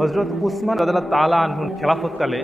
হজরত উসমান রাজাল্লাহ তালা আনহুন খেলাফতকালে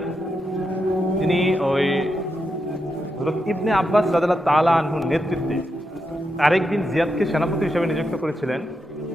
তিনি ওই হজরত ইবনে আব্বাস রাজাল্লাহ তালা আনহুন নেতৃত্বে তারেক বিন জিয়াদকে সেনাপতি হিসেবে নিযুক্ত করেছিলেন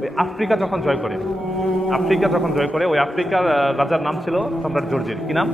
ওই আফ্রিকা যখন জয় করে। আফ্রিকা যখন জয় করে, ওই আফ্রিকার রাজার নাম ছিল সম্রাট জর্জির। কি নাম?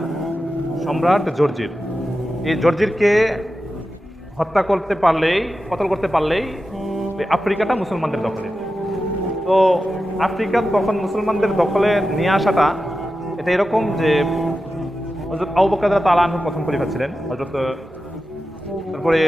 সম্রাট জর্জির। এই জর্জিরকে হত্যা করতে পারলেই, কতল করতে পারলেই আফ্রিকাটা মুসলমানদের দখলে। তো আফ্রিকা তখন মুসলমানদের দখলে নিয়ে আসাটা, এটা এরকম যে হজরত আউবকাদা তালা আনহু প্রথম খলিফা ছিলেন হজরত তারপরে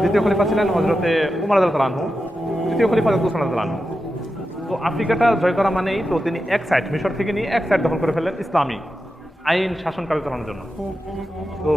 দ্বিতীয় খলিফা ছিলেন হজরতে উমর আদাল তালানহু তৃতীয় খলিফা হজরত উসমান তালানহু তো আফ্রিকাটা জয় করা মানেই তো তিনি এক সাইড মিশর থেকে নিয়ে এক সাইড দখল করে ফেললেন ইসলামী আইন শাসন কার্য চালানোর জন্য। তো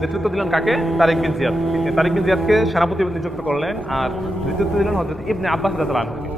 নেতৃত্ব দিলেন কাকে? তারিক বিন জিয়াদ। তারিক বিন জিয়াদকে সেনাপতি নিযুক্ত করলেন, আর নেতৃত্ব দিলেন হজরত ইবনে আব্বাস রাজাল আনহুকে।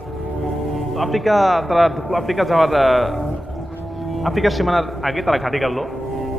আফ্রিকা, তারা আফ্রিকা যাওয়ার আফ্রিকার সীমানার আগে তারা ঘাঁটি গাড়লো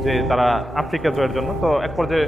যে তারা আফ্রিকা জয়ের জন্য। তো এক পর্যায়ে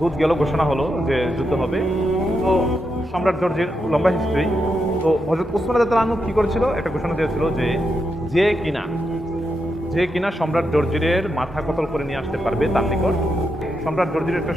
দুধ গেল, ঘোষণা হলো যে যুদ্ধ হবে। তো সম্রাট জর্জের লম্বা হিস্ট্রি তো হজরত উসমান রাজু কি করেছিল? একটা ঘোষণা দিয়েছিল যে যে কিনা যে কিনা সম্রাট জর্জিরের মাথা কতল করে নিয়ে আসতে পারবে তার নিকট। সম্রাট জর্জিরের একটা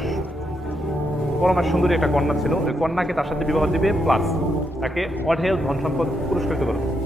সু- পরমা সুন্দরী একটা কন্যা ছিল। ওই কন্যাকে তার সাথে বিবাহ দিবে প্লাস তাকে অঢেল ধন সম্পদ পুরস্কৃত করবে।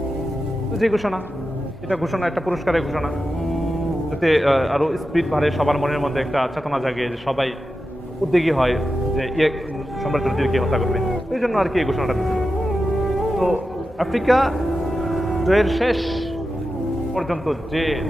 তো যে ঘোষণা, এটা ঘোষণা, একটা পুরস্কারের ঘোষণা। যাতে আরও স্পিড বাড়ে, সবার মনের মধ্যে একটা চেতনা জাগে, যে সবাই উদ্যোগী হয়, যে ইয়ে সম্রাট হত্যা করবে। এই জন্য আর কি এই ঘোষণাটা দিয়েছিল তো আফ্রিকা জয়ের শেষ পর্যন্ত যে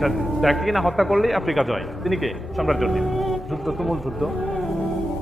যাকে কিনা হত্যা করলেই আফ্রিকা জয়। তিনি কে? সম্রাট জর্জির যুদ্ধ, তুমুল যুদ্ধ।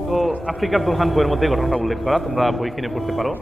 তো আফ্রিকার দোহান বইয়ের মধ্যে ঘটনাটা উল্লেখ করা। তোমরা বই কিনে পড়তে পারো।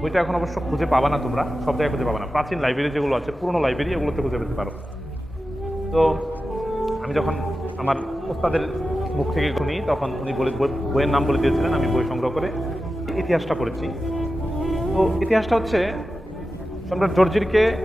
বইটা এখন অবশ্য খুঁজে পাবা না তোমরা, সব জায়গায় খুঁজে পাবা না। প্রাচীন লাইব্রেরি যেগুলো আছে, পুরনো লাইব্রেরি এগুলোতে খুঁজে পেতে পারো। তো আমি যখন আমার ওস্তাদের মুখ থেকে শুনি তখন উনি বলে বই- বইয়ের নাম বলে দিয়েছিলেন, আমি বই সংগ্রহ করে ইতিহাসটা পড়েছি। তো ইতিহাসটা হচ্ছে, সম্রাট জর্জিরকে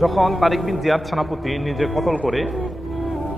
যখন তারিক বিন জিয়াদ সেনাপতি নিজে কতল করে,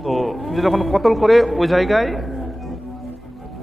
তো নিজে যখন কতল করে ওই জায়গায়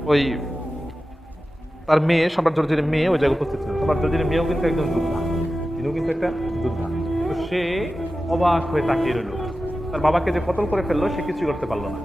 ওই তার মেয়ে, সম্রাট জর্জির মেয়ে ওই জায়গায় উপস্থিত ছিল। সম্রাট জর্জির মেয়েও কিন্তু একজন যোদ্ধা, তিনিও কিন্তু একটা যোদ্ধা। তো সে অবাক হয়ে তাকিয়ে রইল। তার বাবাকে যে কতল করে ফেলল, সে কিছুই করতে পারল না।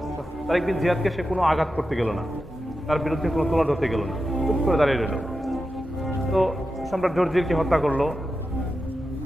তার একদিন জিয়াদকে সে কোনো আঘাত করতে গেল না। তার বিরুদ্ধে কোনো তোলা ধরতে গেল না। চুপ করে দাঁড়িয়ে রইল। তো সম্রাট জর্জিরকে হত্যা করল।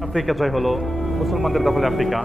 আফ্রিকা জয় হলো। মুসলমানদের দখলে আফ্রিকা।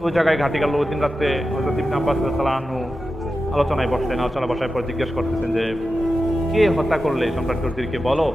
ওই জায়গায় ঘাটি গেল ওই দিন রাত্রে হজরত ইবনে আব্বাস সালাহু আলোচনায় বসলেন, আলোচনা বসার পর জিজ্ঞেস করতেছেন যে, কে হত্যা করলে সম্রাট জর্জিরকে বলো?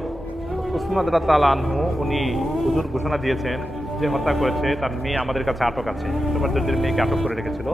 উসমান তালা আনহু, উনি হুজুর ঘোষণা দিয়েছেন যে হত্যা করেছে, তার মেয়ে আমাদের কাছে আটক আছে। সম্রাট জর্জির মেয়েকে আটক করে রেখেছিল।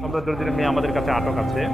সম্রাট জর্জির মেয়ে আমাদের কাছে আটক আছে।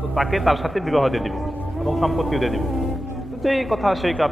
তো তাকে তার সাথে বিবাহ দিয়ে দিব এবং সম্পত্তিও দিয়ে দিব। তো যেই কথা, সেই কাজ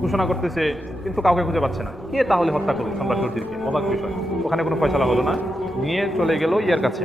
ঘোষণা করতেছে, কিন্তু কাউকে খুঁজে পাচ্ছে না। কে তাহলে হত্যা করবে সম্রাট জর্জিরকে অবাক বিষয়। ওখানে কোনো ফয়সলা হলো না। নিয়ে চলে গেল ইয়ার কাছে।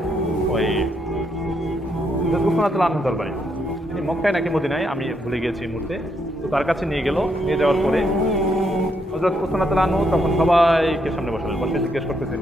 ওই আনহু দরবারে। তিনি মক্কায় নাকি মদিনায়, আমি ভুলে গিয়েছি এই মুহূর্তে। তো তার কাছে নিয়ে গেল, নিয়ে যাওয়ার পরে হজরত আনহু তখন সবাইকে সামনে বসালেন, বসে জিজ্ঞেস করতেছেন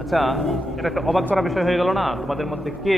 আচ্ছা এটা একটা অবাক করা বিষয় হয়ে গেল না? তোমাদের মধ্যে কে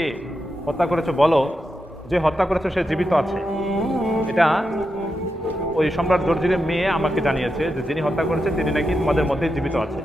হত্যা করেছে বলো? যে হত্যা করেছে সে জীবিত আছে। এটা ওই সম্রাট জর্জিরের মেয়ে আমাকে জানিয়েছে যে যিনি হত্যা করেছে, তিনি নাকি তোমাদের মধ্যে জীবিত আছে।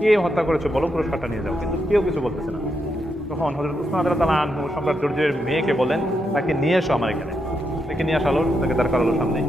কে হত্যা করেছে বলো, পুরস্কারটা নিয়ে যাও। কিন্তু কেউ কিছু বলতেছে না। তখন হজরত উসমান আদালত তালা আনহু সম্রাট জর্জিরের মেয়েকে বলেন তাকে নিয়ে এসো আমার এখানে। তাকে নিয়ে আসালো তাকে দাঁড় করালো সামনে।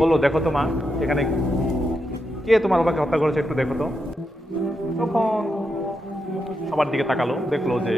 বলল, দেখো তো মা, এখানে কে তোমার বাবাকে হত্যা করেছে একটু দেখো তো। তখন সবার দিকে তাকালো, দেখল যে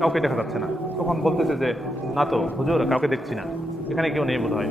কাউকে দেখা যাচ্ছে না। তখন বলতেছে যে, না তো, হুজুর, কাউকে দেখছি না। এখানে কেউ নেই বোধ হয়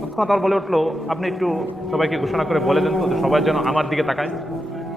তৎক্ষণাৎ তার বলে উঠল, আপনি একটু সবাইকে ঘোষণা করে বলে দেন তো সবাই যেন আমার দিকে তাকায়।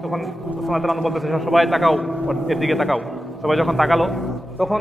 তখন ওসমান তালান বলতেছে, সবাই তাকাও এর দিকে তাকাও। সবাই যখন তাকালো, তখন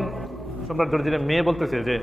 সম্রাট জর্জিনের মেয়ে বলতেছে যে,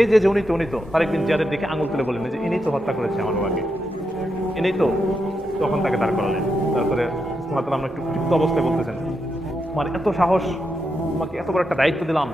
এই যে উনি তো উনি তো। তার একদিন জিয়াদের দিকে আঙুল তুলে বললেন যে, ইনি তো হত্যা করেছে আমার বাবাকে। ইনি তো তখন তাকে দাঁড় করালেন। তারপরে ওসমান তালাম একটু তৃপ্ত অবস্থায় বলতেছেন, তোমার এত সাহস, তোমাকে এত বড় একটা দায়িত্ব দিলাম।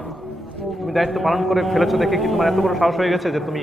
তুমি দায়িত্ব পালন করে ফেলেছো দেখে কি তোমার এত বড় সাহস হয়ে গেছে যে তুমি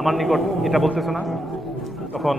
আমার নিকট এটা বলতেছো না? তখন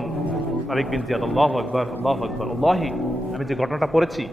তারিক বিন জিয়াদ, আল্লাহ আকবর আল্লাহ আকবর। আল্লাহি, আমি যে ঘটনাটা পড়েছি,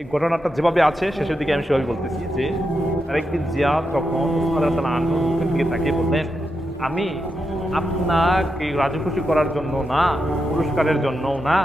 এই ঘটনাটা যেভাবে আছে, শেষের দিকে আমি সেভাবে বলতেছি যে তারিক বিন জিয়াদ তখন উসমান রাদিয়াল্লাহু আনহুর দিকে তাকিয়ে বললেন, আমি আপনাকে রাজু খুশি করার জন্য না, পুরস্কারের জন্যও না,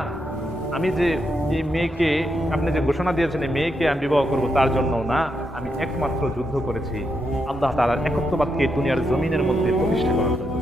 আমি যে এই মেয়েকে, আপনি যে ঘোষণা দিয়েছেন এই মেয়েকে আমি বিবাহ করব তার জন্য না, আমি একমাত্র যুদ্ধ করেছি, আল্লাহ তালার একত্ববাদকে দুনিয়ার জমিনের মধ্যে প্রতিষ্ঠা করার জন্য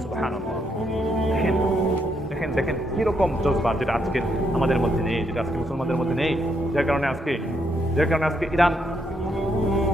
দেখেন দেখেন কীরকম জজবা যেটা আজকে আমাদের মধ্যে নেই, যেটা আজকে মুসলমানদের মধ্যে নেই। যার কারণে আজকে, যার কারণে আজকে ইরান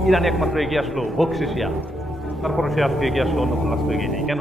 ইরান একমাত্র এগিয়ে আসলো বকশিসিয়া তারপরে সে আজকে এগিয়ে আসলো, অন্য কোনো রাষ্ট্র এগিয়ে নেই। কেন?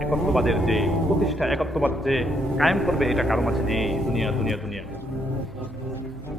একত্ববাদের যে প্রতিষ্ঠা, একত্ববাদ যে কায়েম করবে, এটা কারও মাঝে নেই। দুনিয়া দুনিয়া দুনিয়া।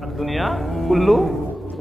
আর দুনিয়া কুল্লু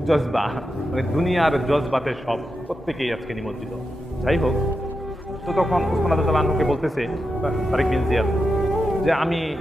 জজবা। মানে দুনিয়ার জজবাতে সব প্রত্যেকেই আজকে নিমজ্জিত। যাই হোক, তো তখন উসমান আদালকে বলতেছে, তারেক বিন জিয়াদ যে আমি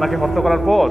তাকে হত্যা করার পর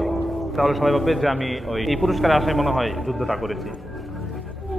তাহলে সবাই ভাববে যে আমি ওই এই পুরস্কারের আশায় মনে হয় যুদ্ধটা করেছি।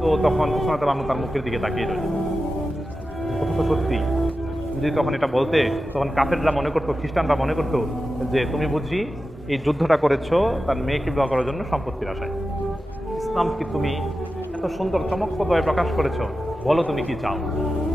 তো তখন উসমান আদালন তার মুখের দিকে তাকিয়ে রইল। কথা সত্যি। যদি তখন এটা বলতে, তখন কাফেররা মনে করতো, খ্রিস্টানরা মনে করতো যে তুমি বুঝি এই যুদ্ধটা করেছ, তার মেয়েকে বিবাহ করার জন্য সম্পত্তির আশায়। ইসলাম কি তুমি এত সুন্দর চমকপ্রদয় প্রকাশ করেছ, বলো তুমি কি চাও?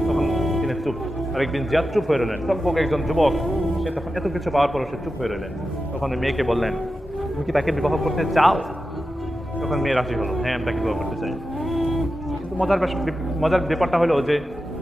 তখন তিনি চুপ। আরেকদিন জিয়াদ চুপ হয়ে রইলেন। টকবক একজন যুবক, সে তখন এত কিছু পাওয়ার পরও সে চুপ হয়ে রইলেন। তখন ওই মেয়েকে বললেন, তুমি কি তাকে বিবাহ করতে চাও? তখন মেয়ে রাজি হলো হ্যাঁ আমি তাকে বিবাহ করতে চাই। কিন্তু মজার মজার ব্যাপারটা হলো যে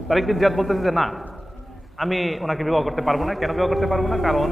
তারেক বিন জিয়াদ বলতেছে যে, না, আমি ওনাকে বিবাহ করতে পারব না। কেন বিবাহ করতে পারব না? কারণ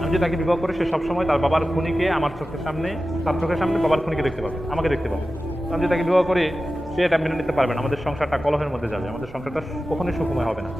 আমি যদি তাকে বিবাহ করি, সে সবসময় তার বাবার খুনিকে আমার চোখের সামনে, তার চোখের সামনে বাবার খুনিকে দেখতে পাবে, আমাকে দেখতে পাবে। আমি যদি তাকে বিবাহ করি, সে এটা মেনে নিতে পারবে না। আমাদের সংসারটা কলহের মধ্যে যাবে। আমাদের সংসারটা কখনোই সুখময় হবে না।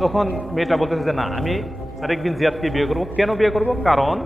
তখন মেয়েটা বলতেছে যে, না, আমি আরেক দিন জিয়াদকে বিয়ে করব। কেন বিয়ে করব? কারণ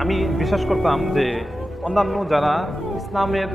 আমি বিশ্বাস করতাম যে অন্যান্য যারা ইসলামের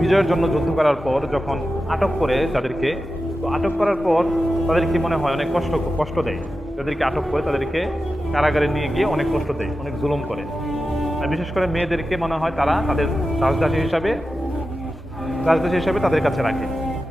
বিজয়ের জন্য যুদ্ধ করার পর যখন আটক করে তাদেরকে, তো আটক করার পর তাদেরকে মনে হয় অনেক কষ্ট কষ্ট দেয়? তাদেরকে আটক করে তাদেরকে কারাগারে নিয়ে গিয়ে অনেক কষ্ট দেয়, অনেক জুলুম করে। আর বিশেষ করে মেয়েদেরকে মনে হয় তারা তাদের রাজদাসী হিসাবে রাজদাসী হিসাবে তাদের কাছে রাখে।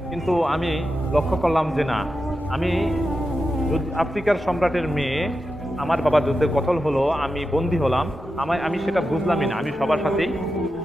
কিন্তু আমি লক্ষ্য করলাম যে, না, আমি যুদ্ধ- আফ্রিকার সম্রাটের মেয়ে, আমার বাবা যুদ্ধে কথল হলো, আমি বন্দী হলাম, আমায় আমি সেটা বুঝলামই না। আমি সবার সাথেই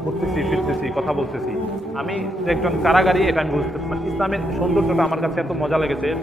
ঘুরতেছি, ফিরতেছি, কথা বলতেছি। আমি একজন কারাগারি, এটা আমি বুঝতে মানে ইসলামের সৌন্দর্যটা আমার কাছে এত মজা লেগেছে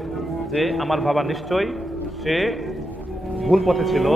যে আমার বাবা নিশ্চয়ই, সে ভুল পথে ছিল।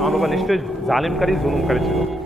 আমার বাবা নিশ্চয়ই জালিমকারী, জুলুমকারী ছিল।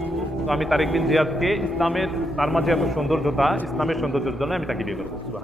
তো আমি তারেক বিন জিয়াদকে ইসলামের তার মাঝে এত সৌন্দর্যতা, ইসলামের সৌন্দর্যের জন্য আমি তাকে বিয়ে করব।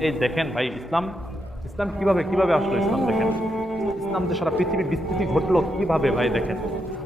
এই দেখেন ভাই, ইসলাম ইসলাম কীভাবে কীভাবে আসলো ইসলাম দেখেন? ইসলাম যে সারা পৃথিবীর বিস্তৃতি ঘটলো কীভাবে ভাই দেখেন?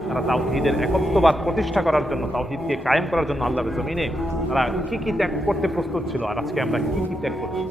তারা তাওহিদের একত্ববাদ প্রতিষ্ঠা করার জন্য, তাওহিদকে কায়েম করার জন্য আল্লাহর জমিনে তারা কি কি ত্যাগ করতে প্রস্তুত ছিল আর আজকে আমরা কি কি ত্যাগ করছি?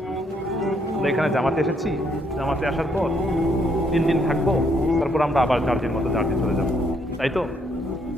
আমরা এখানে জামাতে এসেছি। জামাতে আসার পর তিন দিন থাকব, তারপর আমরা আবার জার্জির মতো জার্জি চলে যাব। তাই তো?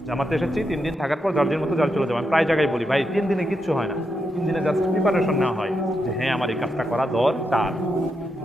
জামাতে এসেছি, তিন দিন থাকার পর জার্জির মতো জার্জি চলে যাব। প্রায় জায়গায় বলি, ভাই, তিন দিনে কিচ্ছু হয় না। তিন দিনে জাস্ট প্রিপারেশন নেওয়া হয় যে হ্যাঁ আমার এই কাজটা করা দরকার।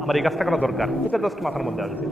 আমার এই কাজটা করা দরকার। এটা জাস্ট মাথার মধ্যে আসবে।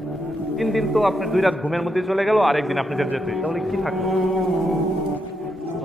তিন দিন তো আপনি দুই রাত ঘুমের মধ্যে চলে গেল আর একদিন আপনি যেতে তাহলে কি থাকবে?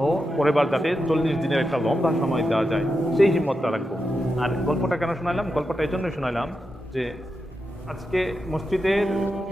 ও পরের বার যাতে চল্লিশ দিনের একটা লম্বা সময় দেওয়া যায়, সেই হিম্মতটা রাখব। আর গল্পটা কেন শোনালাম? গল্পটা এই জন্যই শোনালাম যে আজকে মসজিদের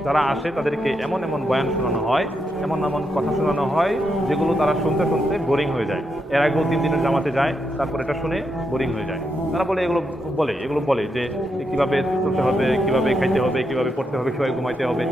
যারা আসে, তাদেরকে এমন এমন বয়ান শোনানো হয়, এমন এমন কথা শোনানো হয়, যেগুলো তারা শুনতে শুনতে বোরিং হয়ে যায়। এর আগেও তিন দিনের জামাতে যায়, তারপর এটা শুনে বোরিং হয়ে যায়। তারা বলে, এগুলো বলে এগুলো বলে যে কীভাবে চলতে হবে, কীভাবে খাইতে হবে, কীভাবে পড়তে হবে, কীভাবে ঘুমাইতে হবে।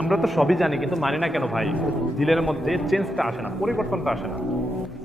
আমরা তো সবই জানি, কিন্তু মানি না কেন ভাই? দিলের মধ্যে চেঞ্জটা আসে না, পরিবর্তনটা আসে না।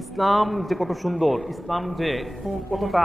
ইসলাম যে কত সুন্দর, ইসলাম যে কতটা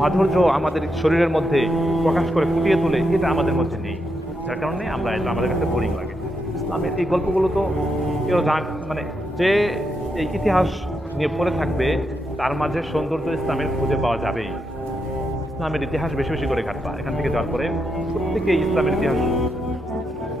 মাধুর্য আমাদের শরীরের মধ্যে প্রকাশ করে ফুটিয়ে তোলে, এটা আমাদের মধ্যে নেই। যার কারণে আমরা এটা আমাদের কাছে বোরিং লাগে। ইসলামের এই গল্পগুলো তো কেউ জান মানে যে এই ইতিহাস নিয়ে পড়ে থাকবে, তার মাঝে সৌন্দর্য ইসলামের খুঁজে পাওয়া যাবেই। ইসলামের ইতিহাস বেশি বেশি করে ঘাটবা এখান থেকে যাওয়ার পরে প্রত্যেকেই ইসলামের ইতিহাস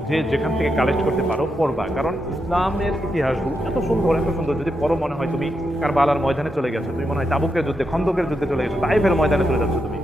যে যেখান থেকে কালেক্ট করতে পারো, পড়বা। কারণ ইসলামের ইতিহাস এত সুন্দর এত সুন্দর। যদি পরো মনে হয় তুমি কারবালার ময়দানে চলে গেছো, তুমি মনে হয় তাবুকের যুদ্ধে, খন্দকের যুদ্ধে চলে গেছো, তাইফের ময়দানে চলে যাচ্ছ তুমি।